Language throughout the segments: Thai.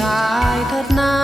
ชายเถิดนา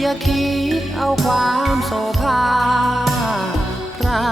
อย่าคิดเอาความโสภาพระ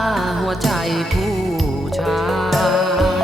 หัวใจผู้ชา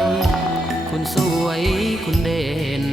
ย คุณสวยคุณเด่น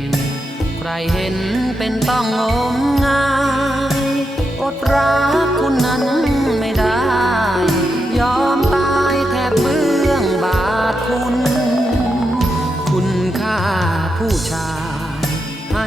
ใครเห็นเป็นต้องงม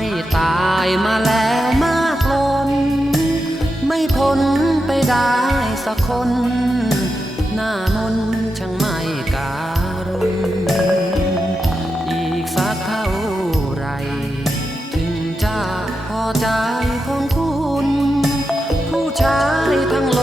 ให้ตายมาแล้วมากล้นไม่พ้นไปได้สักคน หน้ามนช่างไม่การุณอีกสักเท่าไร ถึงจะพอใจของคุณ ผู้ชายทั้งโล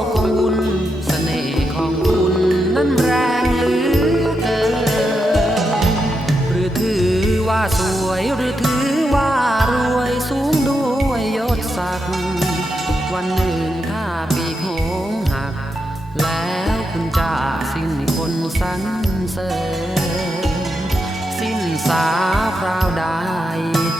กคงบุญเสน่ห์ของคุณนั้นแรงเหลือเกินหรือถือว่าส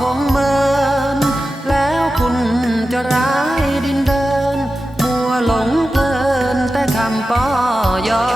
คงเมิน แล้วคุณจะร้ายดินเดิน มัวหลงเพลินแต่คำป้อยอ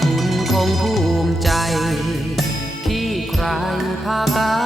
คุณคงภูมิใจ ที่ใครพากา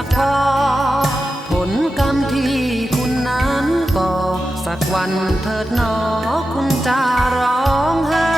จักพอ ผลกรรมที่คุณนั้นก่อ สักวันเถิดหนอคุณจะร้องไห้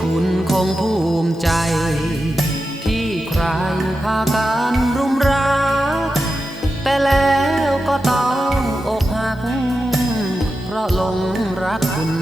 คุณคงภูมิใจที่ใครพากัน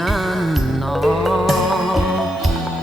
นั่นหนอ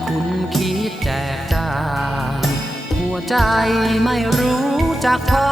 คุณคิดแจกจ่ายหัวใจไม่รู้จักพอ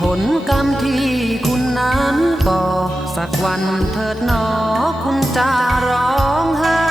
ผลกรรมที่คุณนั้นก่อสักวันเถิดหนอ คุณจะร้องไห้